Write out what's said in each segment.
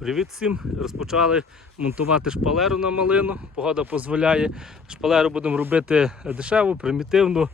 Привіт всім! Розпочали монтувати шпалеру на малину. Погода дозволяє. Шпалеру будемо робити дешеву, примітивну,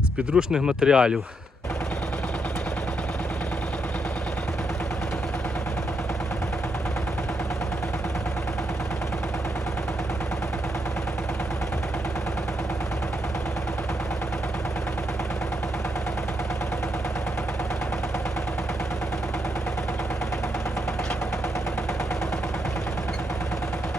з підручних матеріалів.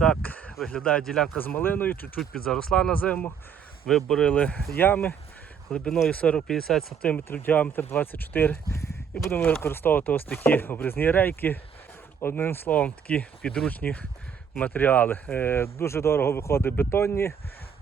Так виглядає ділянка з малиною, чуть-чуть підзаросла на зиму. Виборили ями глибиною 40-50 см, діаметр 24 І будемо використовувати ось такі обрізні рейки. Одним словом, такі підручні матеріали. Е, Дуже дорого виходить бетонні.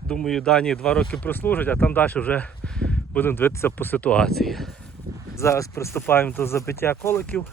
Думаю, дані два роки прослужать, а там далі вже будемо дивитися по ситуації. Зараз приступаємо до забиття коликів.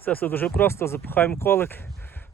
Це все дуже просто, запихаємо колик,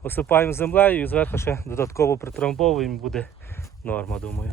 осипаємо землею і зверху ще додатково притрамбовуємо, буде норма, думаю.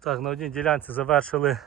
Так, на одній ділянці завершили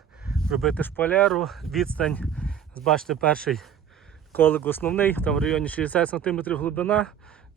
робити шпалеру. Відстань, бачите, перший колик основний, там в районі 60 см глибина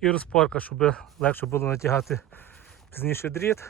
і розпорка, щоб легше було натягати пізніше дріт.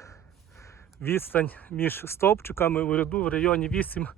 Відстань між стовпчиками у ряду в районі 8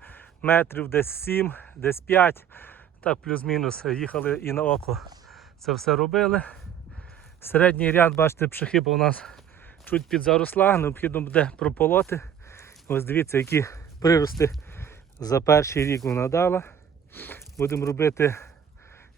метрів, десь 7, десь 5. Так, плюс-мінус їхали і на око це все робили. Середній ряд, бачите, пшехиба у нас чуть підзаросла, необхідно буде прополоти. Ось дивіться, які прирости за перший рік вона дала. Будемо робити,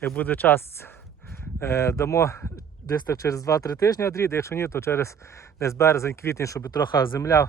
як буде час, е, дамо десь так через 2-3 тижні адріт, якщо ні, то через десь березень-квітень, щоб трохи земля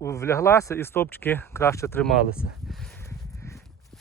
вляглася і стовпчики краще трималися.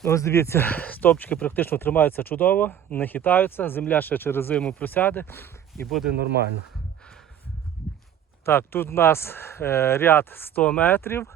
Ось дивіться, стовпчики практично тримаються чудово, не хитаються, земля ще через зиму просяде і буде нормально. Так, тут у нас е, ряд 100 метрів.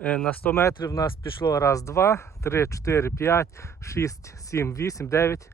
Е, На 100 метрів у нас пішло раз, два, три, чотири, п'ять, шість, сім, вісім, дев'ять,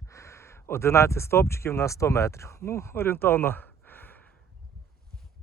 11 стопчиків на 100 метрів. Ну, орієнтовно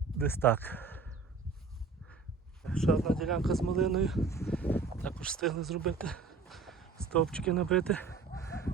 десь так. Ще одна ділянка з малиною. Також встигли зробити стовпчики набити.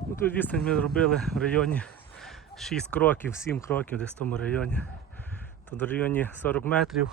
Ну, тут відстань ми зробили в районі 6 кроків, 7 кроків десь в тому районі. Тут в районі 40 метрів.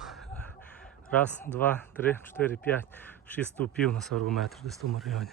Раз, два, три, чотири, п'ять, шість стовпів на 40 метрів десь в тому районі.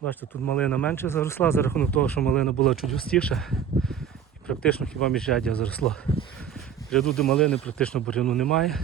Бачите, тут малина менше заросла за рахунок того, що малина була чуть густіша. І практично хіба міжряддя заросло. Ряду до малини практично буряну немає.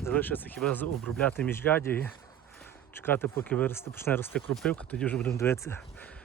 Залишиться хіба обробляти міжряддя і чекати, поки виросте, почне рости кропивка, тоді вже будемо дивитися,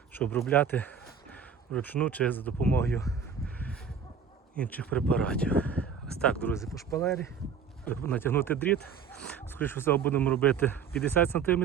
що обробляти вручну чи за допомогою інших препаратів. Ось так, друзі, по шпалері. Натягнути дріт. Скоріше всього будемо робити 50 см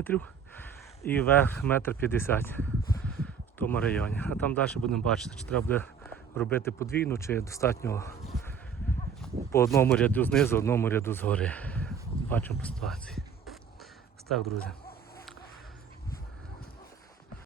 і верх 1,50 м в тому районі. А там далі будемо бачити, чи треба буде робити подвійну, чи достатньо по одному ряду знизу, одному ряду згори. Бачимо по ситуації. Ось так, друзі.